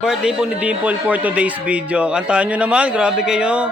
Birthday po ni Dimple for today's video. Kantahan nyo naman, grabe kayo.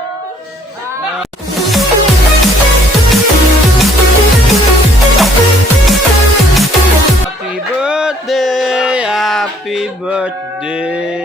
Happy birthday, happy birthday.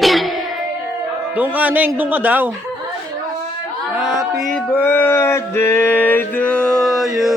Doon ka, Neng, doon ka daw. Happy birthday to you.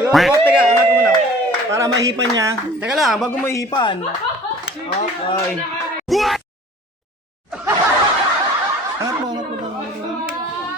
Yo, oh, teka, angat ko muna. Para mahipan niya. Teka lang, bago mo hipan. Okay. Angat mo, angat mo, angat mo.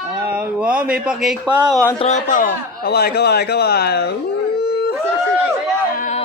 Ah, wow, may pa-cake pa. Oh, ang tropa. Oh. Kaway, kaway, kaway.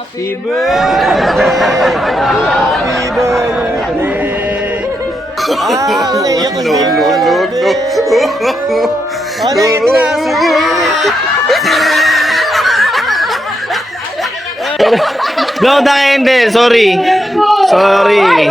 Happy birthday! Happy birthday! Ah, naiyak no, no, no, no. Oh, naiyak na. Blow the candle, sorry. Sorry.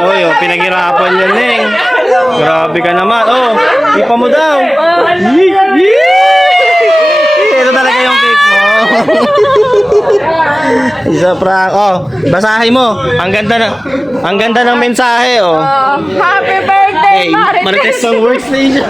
Oh, yo, pinaghirapan yan, Neng. Grabe ka naman. Oh, ipa mo daw. Yee! Yee! Ito talaga yung cake mo. Isa prank. Oh, basahin mo. Ang ganda na. Ang ganda ng mensahe, oh. Happy birthday, Marites! Marites Song Workstation.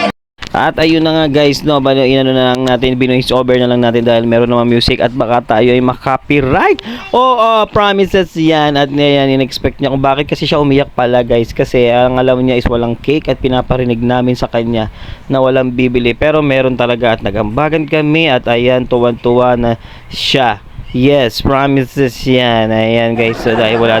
At ayun na nga guys, no, bali inano na lang natin, binoise over na lang natin dahil meron naman music at baka tayo ay makopyright. Oo, oh, promises yan at yan, in-expect niya kung bakit kasi siya umiyak pala guys kasi ang alam niya is walang cake at pinaparinig namin sa kanya na walang bibili pero meron talaga at nagambagan kami at ayan, tuwan-tuwa na siya. Yes, promises yan. Ayan guys, so dahil wala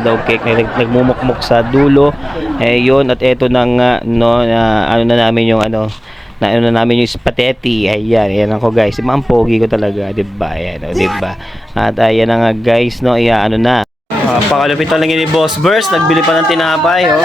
daw cake, nag nagmumukmuk sa dulo. Eh yun, at eto na nga, no, na, ano na namin yung ano, na ano na namin yung spaghetti. Ayan, ayan ako guys. Mga pogi ko talaga, 'di ba? Ayan, oh, 'di ba? At ayan na nga guys, no, iya ano na. Uh, pakalupit talaga ni Boss Burst, nagbili pa ng tinapay, oh.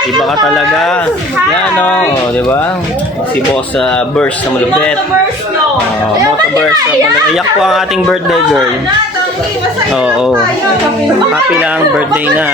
Iba ka talaga. Yan, oh, oh 'di ba? Si Boss uh, Burst na malupit. Oh, Moto Burst na malupit. Iyak po ang ating birthday girl. Oo. Oh, Happy lang birthday na.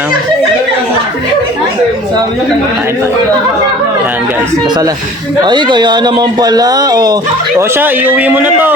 Yan guys, kasala. Ay, kaya naman pala. O, oh. oh, siya, iuwi mo na to.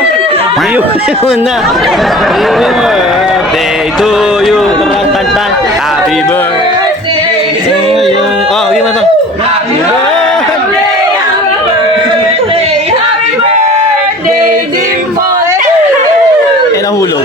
Iuwi mo na. Iuwi mo. Birthday to you. Tarantantan. Happy birthday. Ayun. Oh, uwi mo na to. Happy birthday. Happy birthday! Happy birthday, Dimple! Eh, nahulog.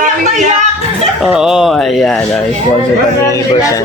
Oo, oh, ayan. Oh, sponsor pa ni Bersan.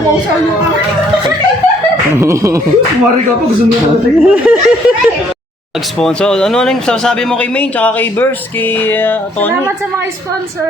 Nag-sponsor. Ano nang sasabi mo kay Maine tsaka kay Burst, kay uh, Tony? Salamat sa mga sponsor.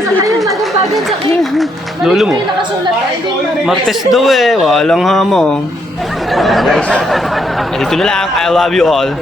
Sa kayo, magabagan sa cake. Lolo mo? Pa nakasulat. Martes daw eh. Walang hamo. Guys, dito na lang. I love you all.